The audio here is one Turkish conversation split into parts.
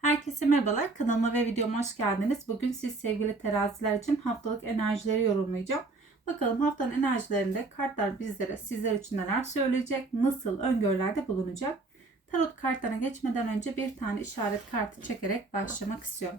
Herkese merhabalar. Kanalıma ve videoma hoş geldiniz. Bugün siz sevgili teraziler için haftalık enerjileri yorumlayacağım. Bakalım haftanın enerjilerinde kartlar bizlere sizler için neler söyleyecek, nasıl öngörülerde bulunacak. Tarot kartlarına geçmeden önce bir tane işaret kartı çekerek başlamak istiyorum.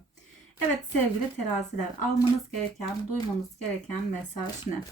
Evet sevgili teraziler almanız gereken, duymanız gereken mesaj ne?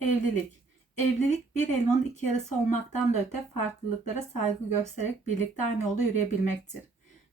Evlilik. Evlilik bir elmanın iki yarısı olmaktan da öte farklılıklara saygı göstererek birlikte aynı yolda yürüyebilmektir.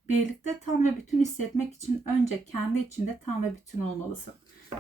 Birlikte tam ve bütün hissetmek için önce kendi içinde tam ve bütün olmalısın.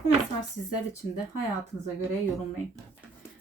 Bu mesaj sizler için de hayatınıza göre yorumlayın.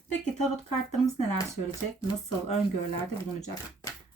Peki tarot kartlarımız neler söyleyecek? Nasıl öngörülerde bulunacak?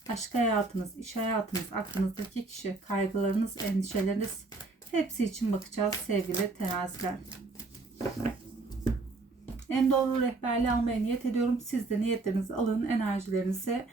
Aşk hayatınız, iş hayatınız, aklınızdaki kişi, kaygılarınız, endişeleriniz hepsi için bakacağız sevgili teraziler. En doğru rehberliği almaya niyet ediyorum. Siz de niyetlerinizi alın, enerjilerinizi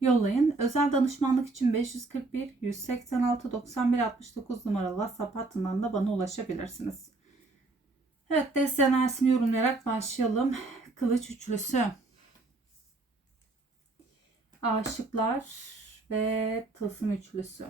yollayın. Özel danışmanlık için 541 186 91 69 numaralı WhatsApp hattından da bana ulaşabilirsiniz. Evet, deste enerjisini yorumlayarak başlayalım. Kılıç üçlüsü. Aşıklar ve tılsım üçlüsü.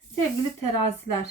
Sevgili teraziler,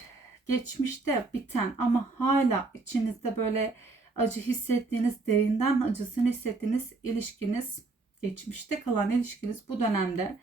geçmişte biten ama hala içinizde böyle acı hissettiğiniz, derinden acısını hissettiğiniz ilişkiniz, geçmişte kalan ilişkiniz bu dönemde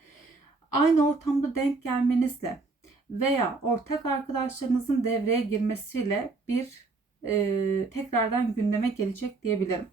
aynı ortamda denk gelmenizle veya ortak arkadaşlarınızın devreye girmesiyle bir e, tekrardan gündeme gelecek diyebilirim.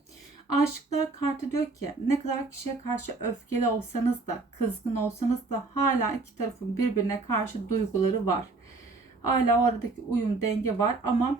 Aşıklar kartı diyor ki ne kadar kişiye karşı öfkeli olsanız da kızgın olsanız da hala iki tarafın birbirine karşı duyguları var. Hala o aradaki uyum denge var ama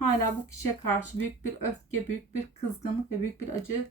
hala bu kişiye karşı büyük bir öfke, büyük bir kızgınlık ve büyük bir acı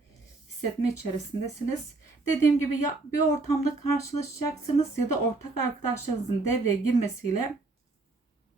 hissetme içerisindesiniz. Dediğim gibi ya bir ortamda karşılaşacaksınız ya da ortak arkadaşlarınızın devreye girmesiyle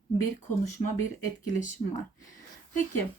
bir konuşma, bir etkileşim var. Peki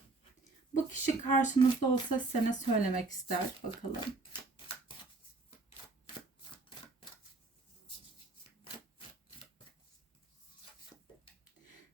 bu kişi karşınızda olsa size ne söylemek ister bakalım.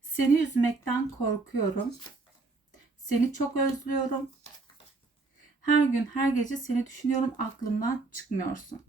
Seni üzmekten korkuyorum. Seni çok özlüyorum. Her gün, her gece seni düşünüyorum. Aklımdan çıkmıyorsun.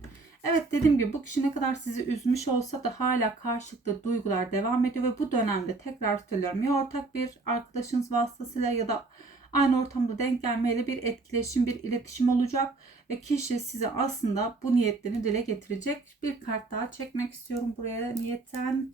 Evet dediğim gibi bu kişi ne kadar sizi üzmüş olsa da hala karşılıklı duygular devam ediyor ve bu dönemde tekrar söylüyorum ya ortak bir arkadaşınız vasıtasıyla ya da aynı ortamda denk gelmeyle bir etkileşim, bir iletişim olacak ve kişi size aslında bu niyetlerini dile getirecek. Bir kart daha çekmek istiyorum buraya niyetten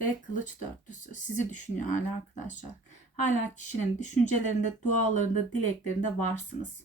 ve kılıç dörtlüsü sizi düşünüyor hala arkadaşlar. Hala kişinin düşüncelerinde, dualarında, dileklerinde varsınız.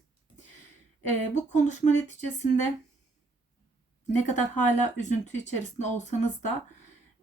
Ee, bu konuşma neticesinde ne kadar hala üzüntü içerisinde olsanız da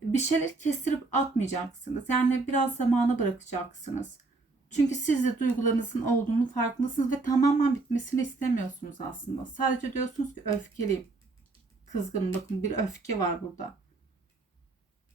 bir şeyler kestirip atmayacaksınız. Yani biraz zamanı bırakacaksınız. Çünkü siz de duygularınızın olduğunu farkındasınız ve tamamen bitmesini istemiyorsunuz aslında. Sadece diyorsunuz ki öfkeliyim. Kızgın bakın bir öfke var burada.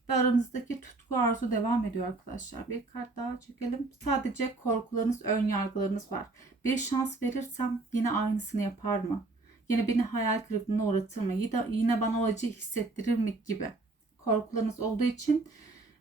Ve aranızdaki tutku arzu devam ediyor arkadaşlar. Bir kart daha çekelim. Sadece korkularınız, ön yargılarınız var. Bir şans verirsem yine aynısını yapar mı? Yine beni hayal kırıklığına uğratır mı? Yine, yine bana o acı hissettirir mi gibi korkularınız olduğu için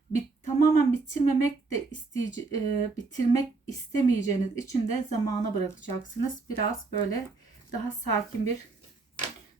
bit, tamamen bitirmemek de isteyece, e, bitirmek istemeyeceğiniz için de zamana bırakacaksınız. Biraz böyle daha sakin bir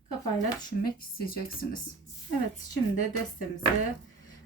kafayla düşünmek isteyeceksiniz. Evet şimdi destemizi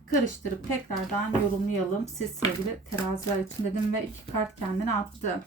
karıştırıp tekrardan yorumlayalım. Siz sevgili teraziler için dedim ve iki kart kendine attı.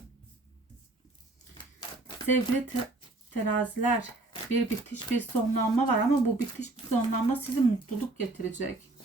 Sevgili te teraziler bir bitiş bir sonlanma var ama bu bitiş bir sonlanma size mutluluk getirecek.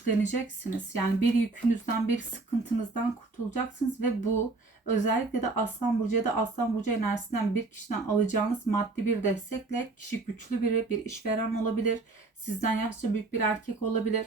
Güçleneceksiniz. Yani bir yükünüzden bir sıkıntınızdan kurtulacaksınız ve bu özellikle de Aslan Burcu ya da Aslan Burcu enerjisinden bir kişiden alacağınız maddi bir destekle kişi güçlü biri, bir işveren olabilir, sizden yaşça büyük bir erkek olabilir.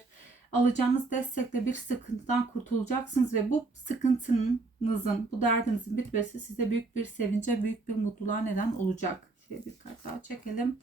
Alacağınız destekle bir sıkıntıdan kurtulacaksınız ve bu sıkıntınızın, bu derdinizin bitmesi size büyük bir sevince, büyük bir mutluluğa neden olacak. Şöyle bir kart daha çekelim.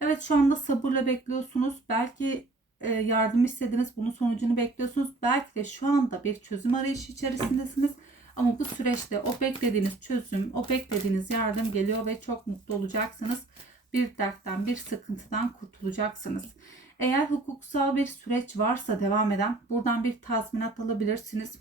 Evet şu anda sabırla bekliyorsunuz. Belki yardım istediniz. Bunun sonucunu bekliyorsunuz. Belki de şu anda bir çözüm arayışı içerisindesiniz. Ama bu süreçte o beklediğiniz çözüm, o beklediğiniz yardım geliyor ve çok mutlu olacaksınız. Bir dertten, bir sıkıntıdan kurtulacaksınız. Eğer hukuksal bir süreç varsa devam eden buradan bir tazminat alabilirsiniz.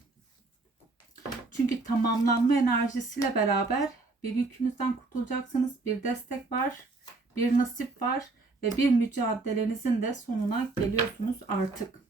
Çünkü tamamlanma enerjisiyle beraber bir yükünüzden kurtulacaksınız. Bir destek var, bir nasip var ve bir mücadelenizin de sonuna geliyorsunuz artık.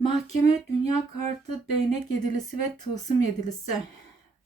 Mahkeme, dünya kartı, değnek yedilisi ve tılsım yedilisi.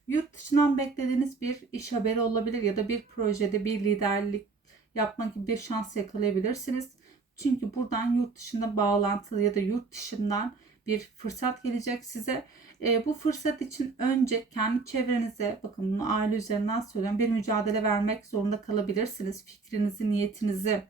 Yurt dışından beklediğiniz bir iş haberi olabilir ya da bir projede bir liderlik yapma gibi bir şans yakalayabilirsiniz. Çünkü buradan yurt dışında bağlantılı ya da yurt dışından bir fırsat gelecek size. E, bu fırsat için önce kendi çevrenize, bakın bunu aile üzerinden söylüyorum, bir mücadele vermek zorunda kalabilirsiniz. Fikrinizi, niyetinizi,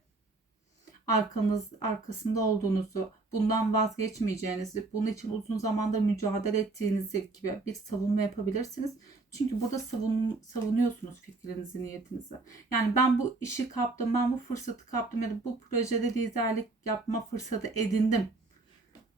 arkanız, arkasında olduğunuzu, bundan vazgeçmeyeceğinizi, bunun için uzun zamandır mücadele ettiğinizi gibi bir savunma yapabilirsiniz. Çünkü burada savun, savunuyorsunuz fikrinizi, niyetinizi. Yani ben bu işi kaptım, ben bu fırsatı kaptım ya da bu projede liderlik yapma fırsatı edindim.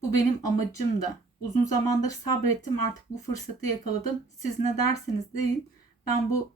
Bu benim amacımdı. Uzun zamandır sabrettim artık bu fırsatı yakaladım. Siz ne derseniz deyin ben bu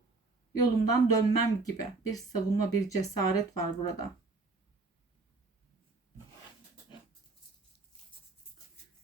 yolumdan dönmem gibi bir savunma, bir cesaret var burada.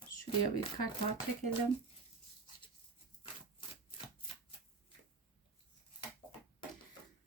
Şuraya bir kart daha çekelim.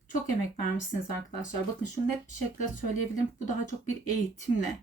Çok emek vermişsiniz arkadaşlar. Bakın şunu net bir şekilde söyleyebilirim. Bu daha çok bir eğitimle,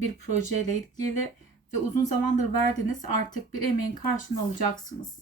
bir projeyle ilgili ve uzun zamandır verdiğiniz artık bir emeğin karşılığını alacaksınız.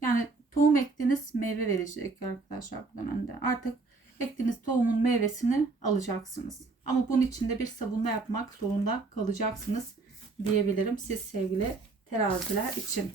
Yani tohum ektiniz meyve verecek arkadaşlar bu dönemde. Artık ektiğiniz tohumun meyvesini alacaksınız. Ama bunun için de bir savunma yapmak zorunda kalacaksınız diyebilirim siz sevgili teraziler için.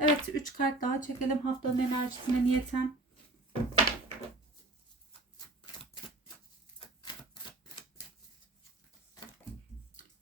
Evet 3 kart daha çekelim haftanın enerjisine niyeten.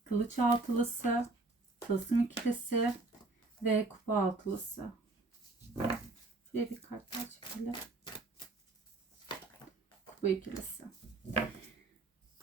Kılıç altılısı, tılsım ikilisi ve kupa altılısı. Şuraya bir kart daha çekelim. Kupa ikilisi.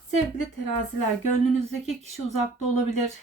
Sevgili teraziler, gönlünüzdeki kişi uzakta olabilir.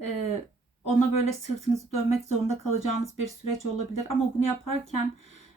Ee, ona böyle sırtınızı dönmek zorunda kalacağınız bir süreç olabilir. Ama bunu yaparken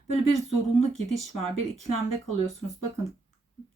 böyle bir zorunlu gidiş var. Bir ikilemde kalıyorsunuz. Bakın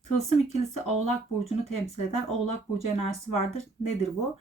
Tılsım ikilisi Oğlak Burcu'nu temsil eder. Oğlak Burcu enerjisi vardır. Nedir? Bu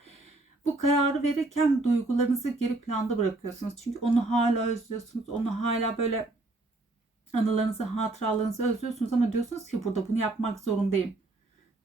kararı verirken duygularınızı geri planda bırakıyorsunuz. Çünkü onu hala özlüyorsunuz. Onu hala böyle anılarınızı, hatıralarınızı özlüyorsunuz ama diyorsunuz ki burada bunu yapmak zorundayım.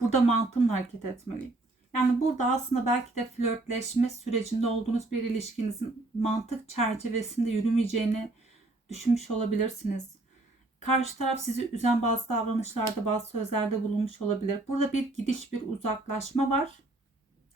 Burada mantığımla hareket etmeliyim. Yani burada aslında belki de flörtleşme sürecinde olduğunuz bir ilişkinizin mantık çerçevesinde yürümeyeceğini düşünmüş olabilirsiniz. Karşı taraf sizi üzen bazı davranışlarda, bazı sözlerde bulunmuş olabilir. Burada bir gidiş, bir uzaklaşma var.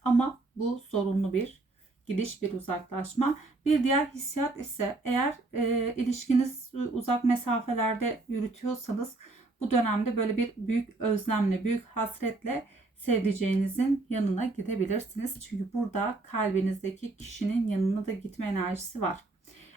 Ama bu zorunlu bir gidiş, bir uzaklaşma. Bir diğer hissiyat ise eğer e, ilişkiniz uzak mesafelerde yürütüyorsanız bu dönemde böyle bir büyük özlemle, büyük hasretle sevdiceğinizin yanına gidebilirsiniz. Çünkü burada kalbinizdeki kişinin yanına da gitme enerjisi var.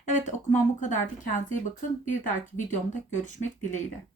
Evet okumam bu kadardı. Kendinize iyi bakın. Bir dahaki videomda görüşmek dileğiyle.